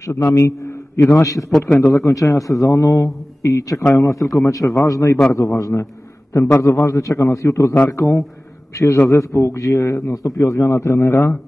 Przed nami 11 spotkań do zakończenia sezonu i czekają nas tylko mecze ważne i bardzo ważne. Ten bardzo ważny czeka nas jutro z Arką. Przyjeżdża zespół, gdzie nastąpiła zmiana trenera.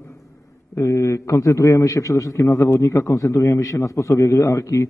Yy, Koncentrujemy się przede wszystkim na zawodnikach, koncentrujemy się na sposobie gry Arki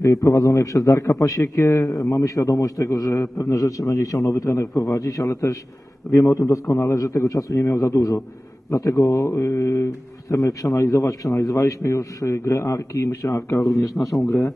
yy, prowadzonej przez Darka Pasiekę. Mamy świadomość tego, że pewne rzeczy będzie chciał nowy trener wprowadzić, ale też wiemy o tym doskonale, że tego czasu nie miał za dużo. Dlatego yy, chcemy przeanalizować, przeanalizowaliśmy już yy, grę Arki, myślę Arka również naszą grę.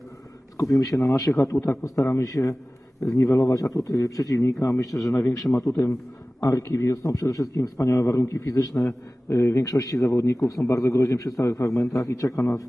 Skupimy się na naszych atutach, postaramy się zniwelować atuty przeciwnika. Myślę, że największym atutem Arki są przede wszystkim wspaniałe warunki fizyczne y, większości zawodników. Są bardzo groźni przy stałych fragmentach i czeka nas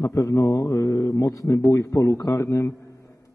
na pewno y, mocny bój w polu karnym,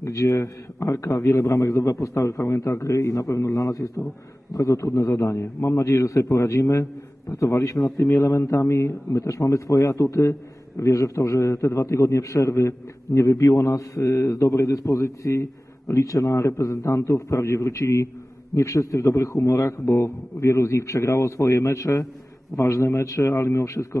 gdzie Arka wiele bramek zdobywa po stałych fragmentach gry i na pewno dla nas jest to bardzo trudne zadanie. Mam nadzieję, że sobie poradzimy. Pracowaliśmy nad tymi elementami. My też mamy swoje atuty. Wierzę w to, że te dwa tygodnie przerwy nie wybiło nas y, z dobrej dyspozycji. Liczę na reprezentantów. Wprawdzie wrócili nie wszyscy w dobrych humorach, bo wielu z nich przegrało swoje mecze, ważne mecze, ale mimo wszystko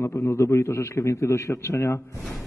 na pewno zdobyli troszeczkę więcej doświadczenia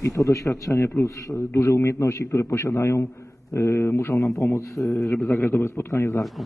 i to doświadczenie plus y, duże umiejętności, które posiadają, y, muszą nam pomóc, żeby zagrać dobre spotkanie z Arką.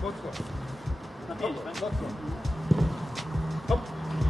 What's one? What's one? Up.